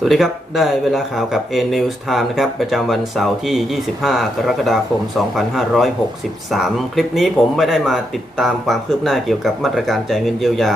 สวัสดีครับ ได้เวลาข่าวกับ A News Time นะครับ ประจำวันเสาร์ที่ 25 กรกฎาคม 2563 คลิปนี้ผมไม่ได้มาติดตามความคืบหน้าเกี่ยวกับมาตรการจ่ายเงินเยียวยา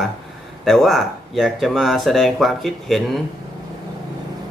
แต่ว่าอยากจะมาแสดงความคิดเห็น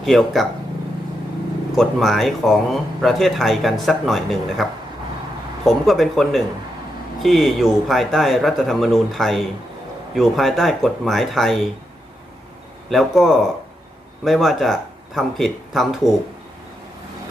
เกี่ยวกับกฎหมายของประเทศไทยกันสักหน่อยหนึ่งนะครับ ผมก็เป็นคนหนึ่งที่อยู่ภายใต้รัฐธรรมนูญไทย อยู่ภายใต้กฎหมายไทย แล้วก็ ไม่ว่าจะทำผิดทำถูก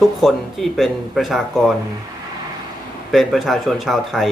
ทุกคนที่เป็นประชากร เป็นประชาชนชาวไทย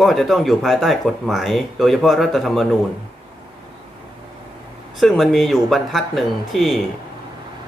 ก็จะต้องอยู่ภายใต้กฎหมาย โดยเฉพาะรัฐธรรมนูญ ซึ่งมันมีอยู่บรรทัดหนึ่งที่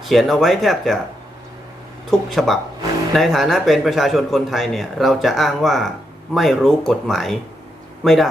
เขียนเอาไว้แทบจะทุกฉบับ ในฐานะเป็นประชาชนคนไทยเนี่ย เราจะอ้างว่าไม่รู้กฎหมายไม่ได้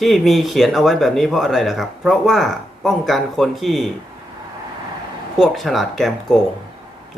ที่มีเขียนเอาไว้แบบนี้เพราะอะไรล่ะครับ เพราะว่าป้องกันคนที่พวกฉลาดแกมโกง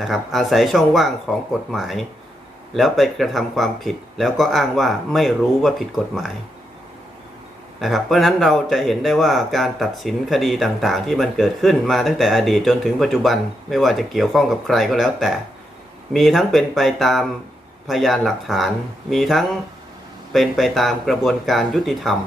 นะครับ อาศัยช่องว่างของกฎหมาย แล้วไปกระทำความผิด แล้วก็อ้างว่าไม่รู้ว่าผิดกฎหมายนะครับเพราะฉะนั้นเราจะเห็นได้ว่าการตัดสินคดีต่างๆ ที่มันเกิดขึ้นมาตั้งแต่อดีตจนถึงปัจจุบันไม่ว่าจะเกี่ยวข้องกับใครก็แล้วแต่ มีทั้งเป็นไปตามพยานหลักฐาน มีทั้งเป็นไปตามกระบวนการยุติธรรม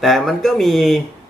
แต่มันก็มี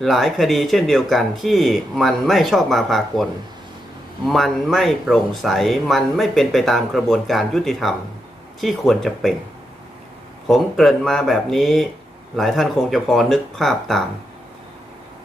หลายคดีเช่นเดียวกันที่มันไม่ชอบมาพากล มันไม่โปร่งใส มันไม่เป็นไปตามกระบวนการยุติธรรมที่ควรจะเป็น ผมเกริ่นมาแบบนี้หลายท่านคงจะพอนึกภาพตาม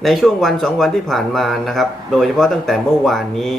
ในช่วงวันสองวันที่ผ่านมานะครับ โดยเฉพาะตั้งแต่เมื่อวานนี้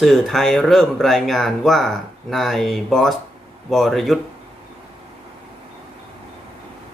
สื่อไทยเริ่มรายงานว่านายบอสวรยุทธ์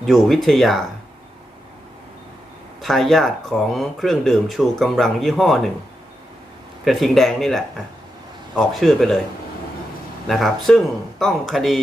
อยู่วิทยาายาทของเครื่องดื่มชูกำลังยี่ห้อหนึ่ง กระทิงแดงนี่แหละอะออกชื่อไปเลยนะครับ ซึ่งต้องคดี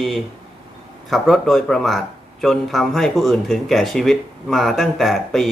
ขับรถโดยประมาทจนทำให้ผู้อื่นถึงแก่ชีวิตมาตั้งแต่ปี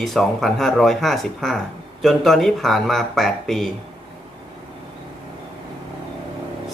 2555 จนตอนนี้ผ่านมา 8 ปี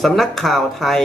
สำนักข่าวไทย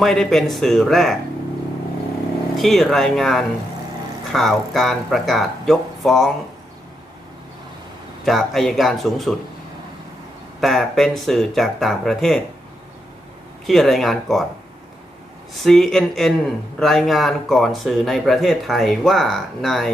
ไม่ได้เป็นสื่อแรกที่รายงาน ข่าวการประกาศยกฟ้อง จากอายการสูงสุด แต่เป็นสื่อจากต่างประเทศ ที่รายงานก่อน CNN รายงานก่อนสื่อในประเทศไทยว่านาย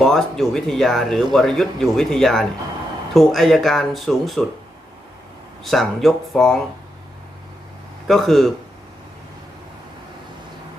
บอสอยู่วิทยาหรือวรยุทธ์อยู่วิทยาเนี่ยถูกอายการสูงสุด สั่งยกฟ้อง ก็คือ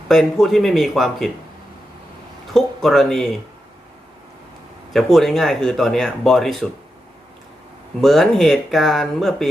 เป็นผู้ที่ไม่มีความผิด ทุกกรณี จะพูดง่ายๆคือตอนนี้บริสุทธิ์ เหมือนเหตุการณ์เมื่อปี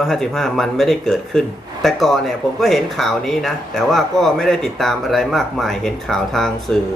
2555 มันไม่ได้เกิดขึ้น แต่ก่อนเนี่ยผมก็เห็นข่าวนี้นะ แต่ว่าก็ไม่ได้ติดตามอะไรมากมาย เห็นข่าวทางสื่อ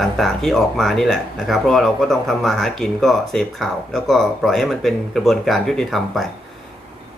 ต่างๆที่ออกมานี่แหละนะครับ เพราะาเราก็ต้องทำมาหากินก็เสพข่าว แล้วก็ปล่อยให้มันเป็นกระบวนการยุติธรรมไป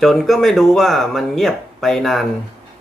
จนก็ไม่รู้ว่ามันเงียบไปนาน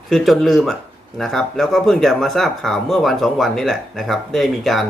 คือจนลืมอะ นะครับแล้วก็เพิ่งจะมาทราบข่าวเมื่อวันสองวันนี้แหละนะครับ ได้มีการ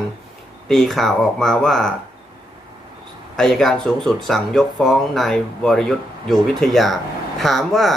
ตีข่าวออกมาว่าอายการสูงสุดสั่งยกฟ้องนายวรยุทธ์อยู่วิทยา ถามว่า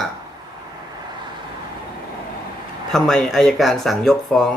ทำไมอายการสั่งยกฟ้อง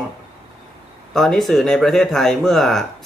ตอนนี้สื่อในประเทศไทยเมื่อ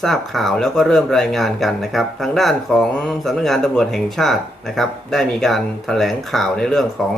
ทราบข่าวแล้วก็เริ่มรายงานกันนะครับ ทางด้านของสำนักงานตำรวจแห่งชาตินะครับ ได้มีการถแถลงข่าวในเรื่องของ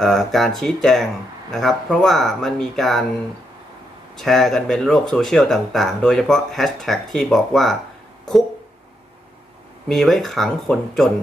ออการชี้แจง นะครับ เพราะว่ามันมีการแชร์กันเป็นโลกโซเชียลต่างๆ โดยเฉพาะแฮชแท็กที่บอกว่าคุกมีไว้ขังคนจน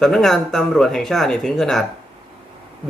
สำนักงานตำรวจแห่งชาติเนี่ยถึงขนาด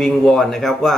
วิงวอนนะครับว่า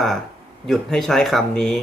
หยุดให้ใช้คำนี้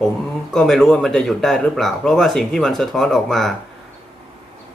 ผมก็ไม่รู้ว่ามันจะหยุดได้หรือเปล่า เพราะว่าสิ่งที่มันสะท้อนออกมา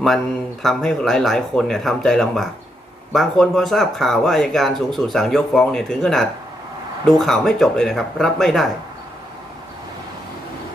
มันทำให้หลาย ๆ คนเนี่ยทำใจลำบาก บางคนพอทราบข่าวว่าอายการสูงสุดสั่งยกฟ้องเนี่ยถึงขนาด ดูข่าวไม่จบเลยนะครับ รับไม่ได้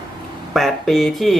8 ปีที่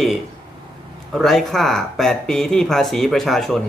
ไร้ค่า 8 ปีที่ภาษีประชาชน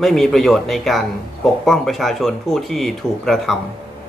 ไม่มีประโยชน์ในการปกป้องประชาชนผู้ที่ถูกกระท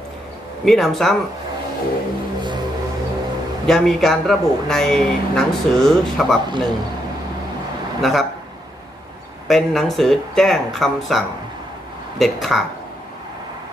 ำมีนำซ้ำยังมีการระบุในหนังสือฉบับหนึ่งนะครับ เป็นหนังสือแจ้งคำสั่งเด็ดขาด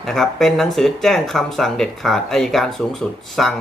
นะครับเป็นหนังสือแจ้งคำสั่งเด็ดขาดอายการสูงสุด สั่ง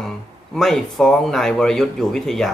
ไม่ฟ้องนายวรยุทธ์อยู่วิทยา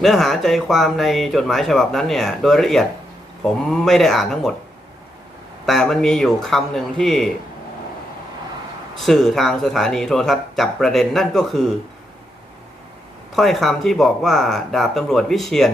เนื้อหาใจความในจดหมายฉบับนั้นเนี่ยโดยละเอียดผมไม่ได้อ่านทั้งหมด แต่มันมีอยู่คำหนึ่งที่ สื่อทางสถานีโทรทัศน์จับประเด็นนั่นก็คือ ถ้อยคำที่บอกว่าดาบตำรวจวิเชียน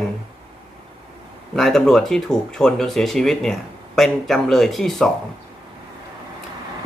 นายตำรวจที่ถูกชนจนเสียชีวิตเนี่ย เป็นจำเลยที่สอง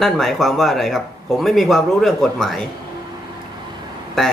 นั่นหมายความว่าอะไรครับ ผมไม่มีความรู้เรื่องกฎหมาย แต่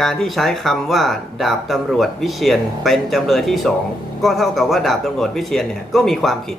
การที่ใช้คำว่าดาบตำรวจวิเชียนเป็นจำเลยที่สองก็เท่ากับว่าดาบตำรวจวิเชียนเนี่ยก็มีความผิด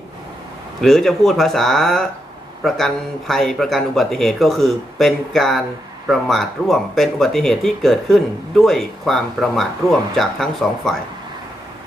หรือจะพูดภาษาประกันภัยประกันอุบัติเหตุก็คือ เป็นการประมาทร่วม เป็นอุบัติเหตุที่เกิดขึ้นด้วยความประมาทร่วมจากทั้งสองฝ่าย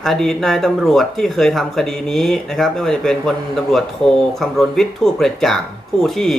อดีตนายตำรวจที่เคยทำคดีนี้นะครับ ไม่ว่าจะเป็นพลตำรวจโทคำรณวิทย์ทูปกระจ่าง ผู้ที่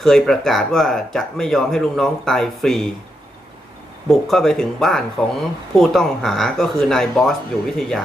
เคยประกาศว่าจะไม่ยอมให้ลุงน้องตายฟรี บุกเข้าไปถึงบ้านของผู้ต้องหาก็คือนายบอสอยู่วิทยา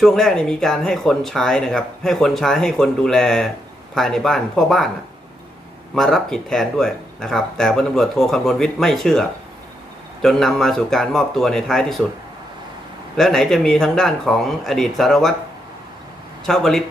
ช่วงแรกเนี่ยมีการให้คนใช้นะครับ ให้คนใช้ให้คนดูแลภายในบ้านพ่อบ้านมารับผิดแทนด้วยนะครับ แต่พลตำรวจโทคำรณวิทย์ไม่เชื่อ จนนำมาสู่การมอบตัวในท้ายที่สุด แล้วไหนจะมีทั้งด้านของอดีตสารวัตรเชาวลิต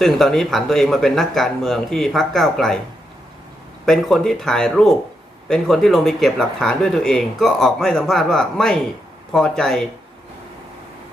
ซึ่งตอนนี้ผันตัวเองมาเป็นนักการเมืองที่พักก้าวไกล เป็นคนที่ถ่ายรูป เป็นคนที่ลงไปเก็บหลักฐานด้วยตัวเอง ก็ออกมาให้สัมภาษณ์ว่าไม่พอใจ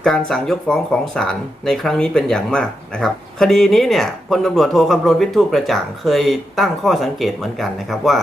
การสั่งยกฟ้องของศาลในครั้งนี้เป็นอย่างมากนะครับ คดีนี้เนี่ยพลตำรวจโทคำรณวิทูปกระจ่างเคยตั้งข้อสังเกตเหมือนกันนะครับว่า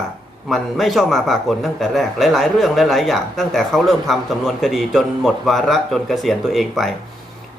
มันไม่ชอบมาพากลตั้งแต่แรก หลาย ๆ เรื่องหลาย ๆ อย่าง ตั้งแต่เขาเริ่มทำสำนวนคดีจนหมดวาระจนเกษียณตัวเองไป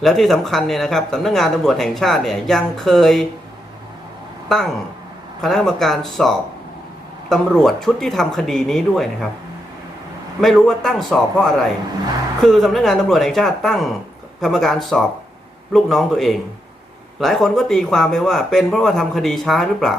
แล้วที่สำคัญเนี่ยนะครับสำนักงานตำรวจแห่งชาติเนี่ยยังเคยตั้งคณะกรรมการสอบตำรวจชุดที่ทำคดีนี้ด้วยนะครับ ไม่รู้ว่าตั้งสอบเพราะอะไร คือสำนักงานตำรวจแห่งชาติตั้งกรรมการสอบลูกน้องตัวเอง หลายคนก็ตีความไปว่าเป็นเพราะว่าทำคดีช้าหรือเปล่า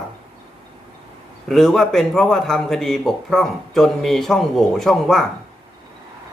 หรือว่าเป็นเพราะว่าทำคดีบกพร่องจนมีช่องโหว่ช่องว่าง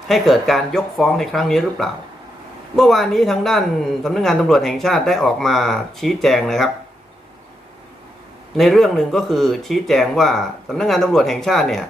ให้เกิดการยกฟ้องในครั้งนี้หรือเปล่า เมื่อวานนี้ทางด้านสำนักงานตำรวจแห่งชาติได้ออกมาชี้แจงนะครับ ในเรื่องหนึ่งก็คือชี้แจงว่าสำนักงานตำรวจแห่งชาติเนี่ย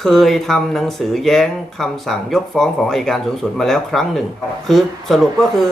เคยทำหนังสือแย้งคำสั่งยกฟ้องของอายการสูงสุดมาแล้วครั้งหนึ่ง คือสรุปก็คือ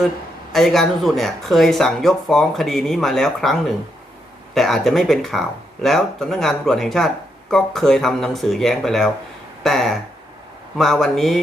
อายการสูงสุดเนี่ยเคยสั่งยกฟ้องคดีนี้มาแล้วครั้งหนึ่ง แต่อาจจะไม่เป็นข่าว แล้วสำนักงานตำรวจแห่งชาติก็เคยทำหนังสือแย้งไปแล้ว แต่มาวันนี้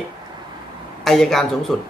อายการสูงสุด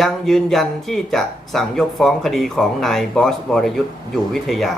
ยังยืนยันที่จะสั่งยกฟ้องคดีของนายบอสวรยุทธ์อยู่วิทยา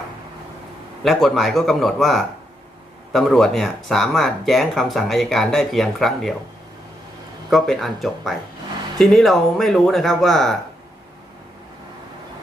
และกฎหมายก็กำหนดว่าตำรวจเนี่ยสามารถแย้งคำสั่งอายการได้เพียงครั้งเดียว ก็เป็นอันจบไป ทีนี้เราไม่รู้นะครับว่า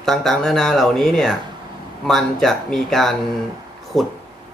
ต่างๆ นานาเหล่านี้เนี่ยมันจะมีการขุด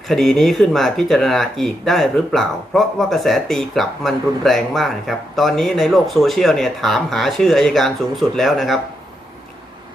คดีนี้ขึ้นมาพิจารณาอีกได้หรือเปล่า เพราะว่ากระแสตีกลับมันรุนแรงมากนะครับ ตอนนี้ในโลกโซเชียลเนี่ยถามหาชื่ออายการสูงสุดแล้วนะครับ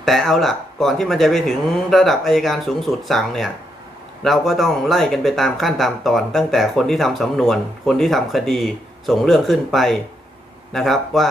แต่เอาล่ะ ก่อนที่มันจะไปถึงระดับอายการสูงสุดสั่งเนี่ยเราก็ต้องไล่กันไปตามขั้นตามตอน ตั้งแต่คนที่ทำสำนวน คนที่ทำคดีส่งเรื่องขึ้นไปนะครับ ว่า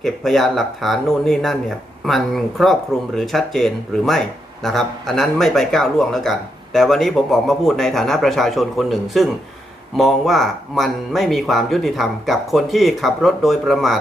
เก็บพยานหลักฐานนู่นนี่นั่นเนี่ยมันครอบคลุมหรือชัดเจนหรือไม่นะครับ อันนั้นไม่ไปก้าวล่วงแล้วกัน แต่วันนี้ผมออกมาพูดในฐานะประชาชนคนหนึ่ง ซึ่งมองว่ามันไม่มีความยุติธรรม กับคนที่ขับรถโดยประมาท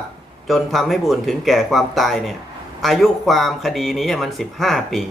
จนทำให้บุญถึงแก่ความตายเนี่ยอายุความคดีนี้มัน 15 ปี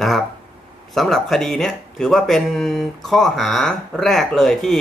นะครับสำหรับคดีนี้ถือว่าเป็นข้อหาแรกเลยที่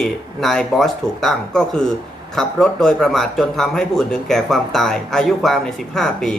นายบอสถูกตั้งก็คือขับรถโดยประมาทจนทำให้ผู้อื่นถึงแก่ความตาย อายุความใน 15 ปี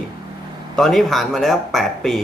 ตอนนี้ผ่านมาแล้ว 8 ปี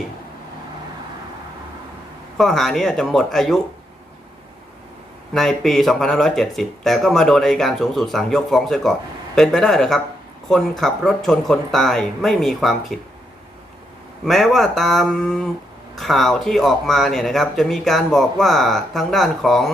ข้อหานี้จะหมดอายุในปี 2570 แต่ก็มาโดนอัยการสูงสุดสั่งยกฟ้องเสียก่อน เป็นไปได้เหรอครับ คนขับรถชนคนตายไม่มีความผิด แม้ว่าตามข่าวที่ออกมาเนี่ยนะครับ จะมีการบอกว่าทางด้านของ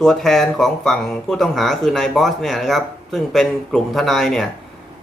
ตัวแทนของฝั่งผู้ต้องหาคือนายบอสเนี่ยนะครับ ซึ่งเป็นกลุ่มทนายเนี่ย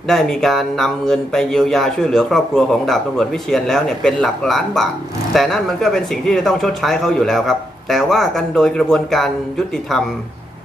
ได้มีการนำเงินไปเยียวยาช่วยเหลือครอบครัวของดาบตำรวจวิเชียนแล้วเนี่ยเป็นหลักล้านบาท แต่นั่นมันก็เป็นสิ่งที่จะต้องชดใช้เขาอยู่แล้วครับ แต่ว่ากันโดยกระบวนการยุติธรรม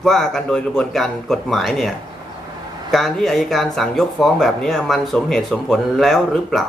ว่ากันโดยกระบวนการกฎหมายเนี่ยการที่อายการสั่งยกฟ้องแบบนี้มันสมเหตุสมผลแล้วหรือเปล่า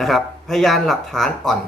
นะครับ พยานหลักฐานอ่อน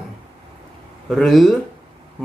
หรือ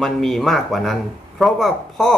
มันมีมากกว่านั้น เพราะว่าพ่อ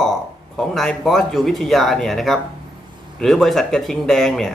ของนายบอสอยู่วิทยาเนี่ยนะครับ หรือบริษัทกระทิงแดงเนี่ย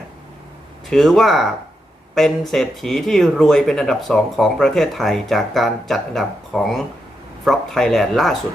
ถือว่าเป็นเศรษฐีที่รวยเป็นอันดับสองของประเทศไทยจากการจัดอันดับของ f r o p Thailand ล่าสุด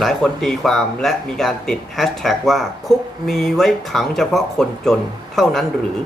หลายคนตีความและมีการติดแฮชแท็กว่าคุกมีไว้ขังเฉพาะคนจนเท่านั้นหรือ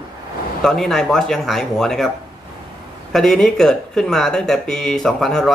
ตอนนี้นายบอสยังหายหัวนะครับคดีนี้เกิดขึ้นมาตั้งแต่ปี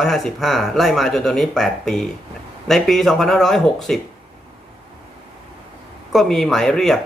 2555 ไล่มาจนตอนนี้ 8 ปี ในปี 2560 ก็มีหมายเรียก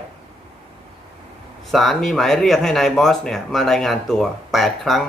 ศาลมีหมายเรียกให้นายบอสเนี่ยมารายงานตัว 8 ครั้ง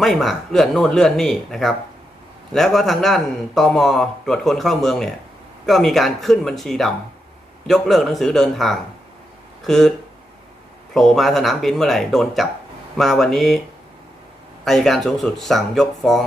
ไม่มาเลื่อนโน่นเลื่อนนี่นะครับ แล้วก็ทางด้านตมตรวจคนเข้าเมืองเนี่ยก็มีการขึ้นบัญชีดำยกเลิกหนังสือเดินทาง คือโผล่มาสนามบินเมื่อไหร่โดนจับมาวันนี้อายการสูงสุดสั่งยกฟ้อง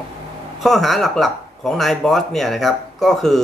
ข้อหาหลักๆของนายบอสเนี่ยนะครับก็คือ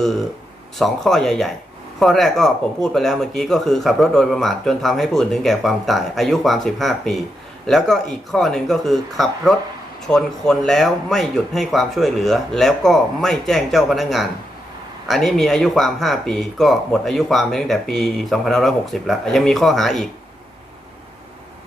2 ข้อใหญ่ ๆ ข้อแรกก็ผมพูดไปแล้วเมื่อกี้ก็คือขับรถโดยประมาทจนทำให้ผู้อื่นถึงแก่ความตาย อายุความ 15 ปี แล้วก็อีกข้อหนึ่งก็คือขับรถชนคนแล้วไม่หยุดให้ความช่วยเหลือ แล้วก็ไม่แจ้งเจ้าพนักงาน อันนี้มีอายุความ 5 ปี ก็หมดอายุความไปตั้งแต่ปี 2560 แล้ว ยังมีข้อหาอีก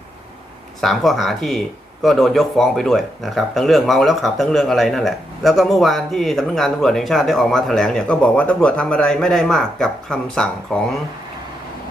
3 ข้อหาที่ ก็โดนยกฟ้องไปด้วยนะครับทั้งเรื่องเมาแล้วขับทั้งเรื่องอะไรนั่นแหละ แล้วก็เมื่อวานที่สำนักงานตำรวจแห่งชาติได้ออกมาแถลงเนี่ยก็บอกว่าตำรวจทำอะไรไม่ได้มากกับคำสั่งของ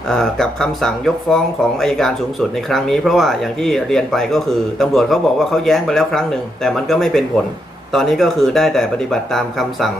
อกับคำสั่งยกฟ้องของอายการสูงสุดในครั้งนี้ เพราะว่าอย่างที่เรียนไปก็คือตำรวจเขาบอกว่าเขาแย้งไปแล้วครั้งหนึ่งแต่มันก็ไม่เป็นผล ตอนนี้ก็คือได้แต่ปฏิบัติตามคำสั่ง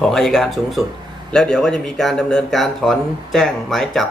ของอายการสูงสุด แล้วเดี๋ยวก็จะมีการดำเนินการถอนแจ้งหมายจับ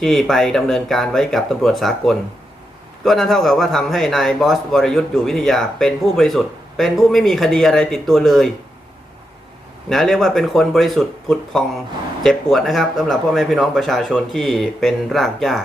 ที่ไปดำเนินการไว้กับตำรวจสากล ก็นั่นเท่ากับว่าทำให้นายบอสวรยุทธ์อยู่วิทยาเป็นผู้บริสุทธิ์ เป็นผู้ไม่มีคดีอะไรติดตัวเลยนะเรียกว่าเป็นคนบริสุทธิ์ผุดพองเจ็บปวดนะครับสำหรับพ่อแม่พี่น้องประชาชนที่เป็นรากหญ้า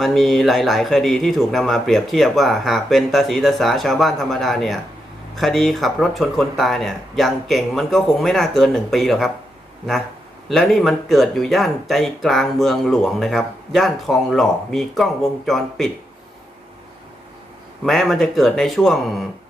มันมีหลาย ๆ คดีที่ถูกนำมาเปรียบเทียบว่าหากเป็นตาสีตาสาชาวบ้านธรรมดาเนี่ยคดีขับรถชนคนตายเนี่ยยังเก่งมันก็คงไม่น่าเกินหนึ่งปีหรอกครับนะแล้วนี่มันเกิดอยู่ย่านใจกลางเมืองหลวงนะครับ ย่านทองหล่อมีกล้องวงจรปิด แม้มันจะเกิดในช่วง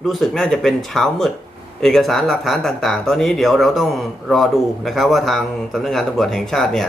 รู้สึกน่าจะเป็นเช้ามืดเอกสารหลักฐานต่างๆ ตอนนี้เดี๋ยวเราต้องรอดูนะครับว่าทางสำนักงานตำรวจแห่งชาติเนี่ย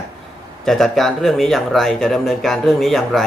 จะจัดการเรื่องนี้อย่างไร จะดำเนินการเรื่องนี้อย่างไร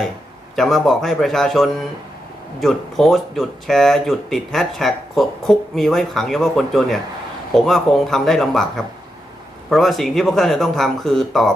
จะมาบอกให้ประชาชนหยุดโพสต์ หยุดแชร์ หยุดติดแฮชแท็กคุกมีไว้ขังเฉพาะคนจนเนี่ย ผมว่าคงทำได้ลำบากครับ เพราะว่าสิ่งที่พวกท่านจะต้องทำคือตอบ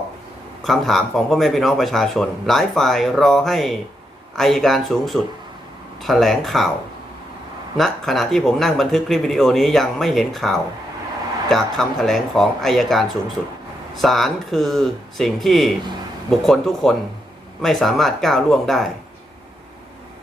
คำถามของพ่อแม่พี่น้องประชาชน หลายฝ่ายรอให้อายการสูงสุด แถลงข่าวณนะขณะที่ผมนั่งบันทึกคลิปวิดีโอนี้ยังไม่เห็นข่าว จากคำแถลงของอายการสูงสุดศาลคือสิ่งที่บุคคลทุกคนไม่สามารถก้าวล่วงได้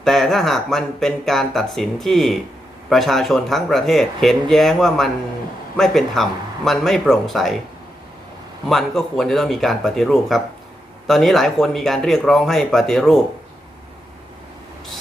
แต่ถ้าหากมันเป็นการตัดสินที่ประชาชนทั้งประเทศเห็นแย้งว่ามันไม่เป็นธรรม มันไม่โปร่งใส มันก็ควรจะต้องมีการปฏิรูปครับ ตอนนี้หลายคนมีการเรียกร้องให้ปฏิรูป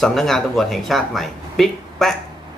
สำนักงานตำรวจแห่งชาติใหม่ปิ๊กแปะ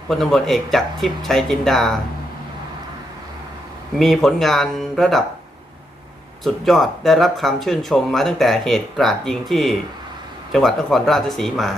พลตำรวจเอกจากรทิพย์ชัยจินดา มีผลงานระดับสุดยอดได้รับคำชื่นชมมาตั้งแต่เหตุกราดยิงที่จังหวัดนครราชสีมา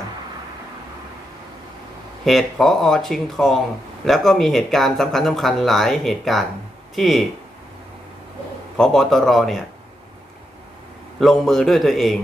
เหตุพออชิงทอง แล้วก็มีเหตุการณ์สำคัญสำคัญหลายเหตุการณ์ที่พอบอตรเนี่ย ลงมือด้วยตัวเอง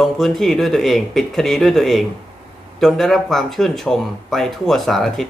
ลงพื้นที่ด้วยตัวเอง ปิดคดีด้วยตัวเอง จนได้รับความชื่นชมไปทั่วสารทิศ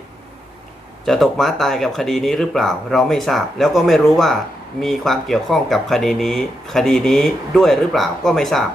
จะตกม้าตายกับคดีนี้หรือเปล่า เราไม่ทราบ แล้วก็ไม่รู้ว่ามีความเกี่ยวข้องกับคดีนี้ คดีนี้ด้วยหรือเปล่าก็ไม่ทราบ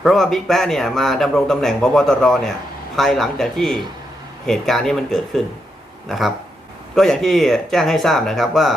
เพราะว่าบิ๊กแป๊ะเนี่ยมาดำรงตำแหน่งพบตรเนี่ยภายหลังจากที่เหตุการณ์นี้มันเกิดขึ้นนะครับ ก็อย่างที่แจ้งให้ทราบนะครับว่า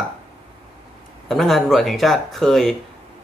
สำนักงานตำรวจแห่งชาติเคย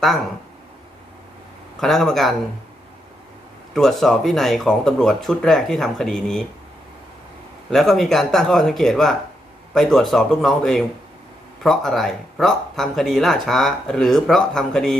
ตั้งคณะกรรมการ ตรวจสอบวินัยของตำรวจชุดแรกที่ทำคดีนี้ แล้วก็มีการตั้งข้อสังเกตว่า ไปตรวจสอบลูกน้องตัวเอง เพราะอะไร เพราะทำคดีล่าช้า หรือเพราะทำคดี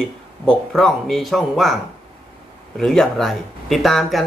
บกพร่องมีช่องว่าง หรืออย่างไร ติดตามกัน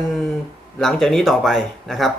หลังจากนี้ต่อไปนะครับ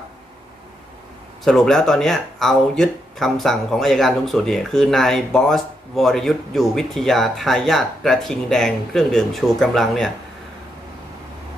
สรุปแล้วตอนนี้เอายึดคำสั่งของอายการสูงสุดเนี่ยคือนายบอสวรยุทธ์อยู่วิทยาทายาทกระทิงแดงเครื่องดื่มชูกำลังเนี่ย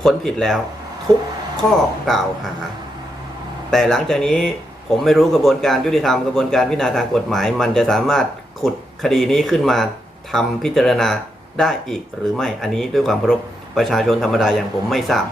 พ้นผิดแล้ว ทุกข้อกล่าวหา แต่หลังจากนี้ผมไม่รู้กระบวนการยุติธรรมกระบวนการพิจารณาทางกฎหมาย มันจะสามารถขุดคดีนี้ขึ้นมาทำพิจารณาได้อีกหรือไม่อันนี้ด้วยความเคารพประชาชนธรรมดาอย่างผมไม่ทราบ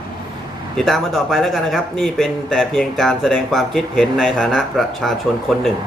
ติดตามมาต่อไปแล้วกันนะครับ นี่เป็นแต่เพียงการแสดงความคิดเห็นในฐานะประชาชนคนหนึ่ง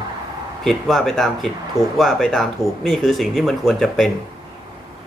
ผิดว่าไปตามผิดถูกว่าไปตามถูกนี่คือสิ่งที่มันควรจะเป็น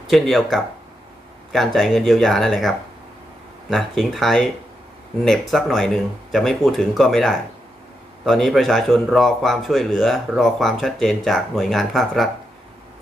เช่นเดียวกับการจ่ายเงินเยียวยานั่นแหละครับ นะทิ้งท้ายเน็บสักหน่อยหนึ่งจะไม่พูดถึงก็ไม่ได้ ตอนนี้ประชาชนรอความช่วยเหลือ รอความชัดเจนจากหน่วยงานภาครัฐ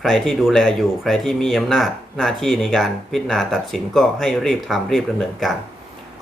ใครที่ดูแลอยู่ใครที่มีอำนาจหน้าที่ในการพิจารณาตัดสินก็ให้รีบทำรีบดำเนินการ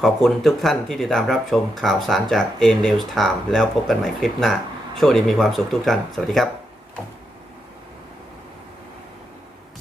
ขอบคุณทุกท่านที่ติดตามรับชมข่าวสารจาก A News Time แล้วพบกันใหม่คลิปหน้า โชคดีมีความสุขทุกท่าน สวัสดีครับ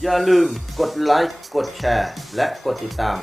อย่าลืมกดไลค์กดแชร์ และกดติดตาม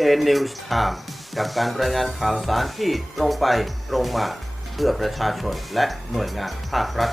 A News Time กับการรายงานข่าวสารที่ตรงไปตรงมาเพื่อประชาชนและหน่วยงานภาครัฐ